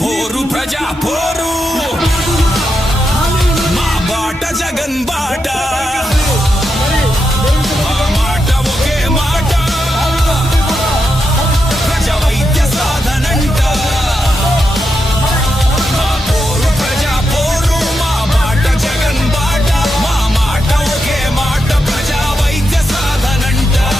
పోరు ప్రజా పోరు.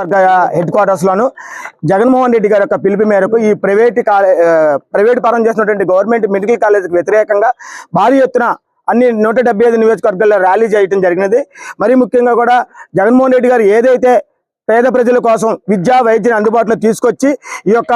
వర్గ హెడ్ క్వార్టర్స్ లోను జగన్మోహన్ రెడ్డి గారి యొక్క పిలుపు మేరకు ఈ ప్రైవేట్ కాలే ప్రైవేటు ప్రైవేట్ పరం చేసినటువంటి గవర్నమెంట్ మెడికల్ కాలేజీకి వ్యతిరేకంగా భారీ ఎత్తున అన్ని నూట డెబ్బై ఐదు నియోజకవర్గాల్లో ర్యాలీ చేయడం జరిగినది. మరి ముఖ్యంగా కూడా జగన్మోహన్ రెడ్డి గారు ఏదైతే పేద ప్రజల కోసం విద్యా వైద్యం అందుబాటులో తీసుకొచ్చి ఈ యొక్క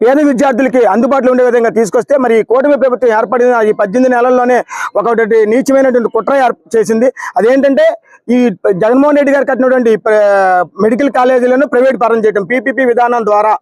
పేద విద్యార్థులకి అందుబాటులో ఉండే విధంగా తీసుకొస్తే మరి ఈ కూటమి ప్రభుత్వం ఏర్పడిన ఈ పద్దెనిమిది నెలల్లోనే ఒకటి నీచమైనటువంటి కుట్ర చేసింది. అదేంటంటే ఈ జగన్మోహన్ రెడ్డి గారు కట్టినటువంటి మెడికల్ కాలేజీలను ప్రైవేట్ పరం చేయడం పీపీపీ విధానం ద్వారా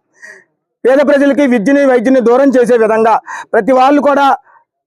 పేద ప్రజలకి విద్యని వైద్యుని దూరం చేసే విధంగా ప్రతి వాళ్ళు కూడా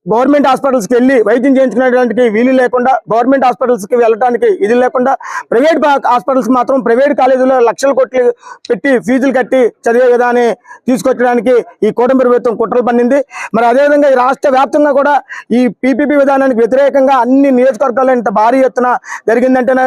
గవర్నమెంట్ హాస్పిటల్స్కి వెళ్ళి వైద్యం చేయించుకునేటువంటి వీలు లేకుండా గవర్నమెంట్ హాస్పిటల్స్కి వెళ్ళడానికి ఇది లేకుండా ప్రైవేట్ హాస్పిటల్స్ మాత్రం ప్రైవేట్ కాలేజీలో లక్షల కోట్లు పెట్టి ఫీజులు కట్టి చదివే విధాన్ని తీసుకొచ్చడానికి ఈ కూటమి ప్రభుత్వం కుట్రలు పన్నింది. మరి అదేవిధంగా ఈ రాష్ట్ర వ్యాప్తంగా కూడా ఈ పీపీపీ విధానానికి వ్యతిరేకంగా అన్ని నియోజకవర్గాల్లో ఇంత భారీ ఎత్తున జరిగిందంటేనే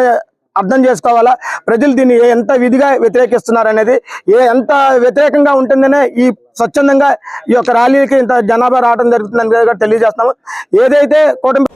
అర్థం చేసుకోవాలా? ప్రజలు దీన్ని ఎంత విధిగా వ్యతిరేకిస్తున్నారు అనేది ఏ ఎంత వ్యతిరేకంగా ఉంటుందనే ఈ స్వచ్ఛందంగా ఈ యొక్క ర్యాలీకి ఇంత జనాభా రావడం జరుగుతుందని తెలియజేస్తున్నాము. ఏదైతే కూటమి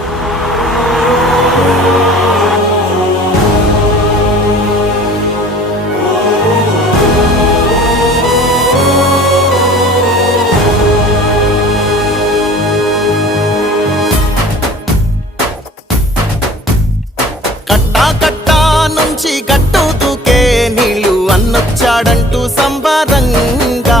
కట్టా నుంచి గట్టు దూకే నీళ్ళు అన్నొచ్చాడంటూ సంబరంగా.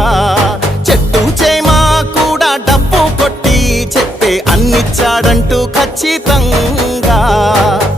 చెట్టు చేమా కూడా డబ్బు కొట్టి చెప్పే అన్నిచ్చాడంటూ ఖచ్చితంగా.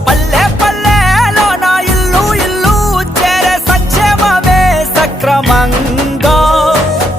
పల్లె పల్లెలో నా ఇల్లు ఇల్లు చేరే సంక్షేమమే సక్రమంగా.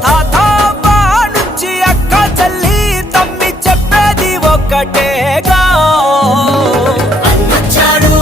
తాతాబా నుంచి అక్క చెల్లి తమ్మి చెప్పేది ఒక్కటేగా అన్నొచ్చాడు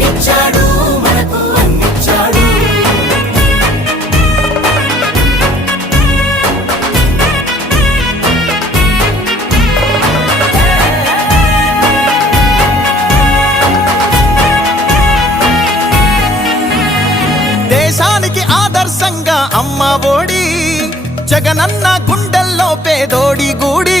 జగనన్న గుండెల్లో పేదోడి గుడి.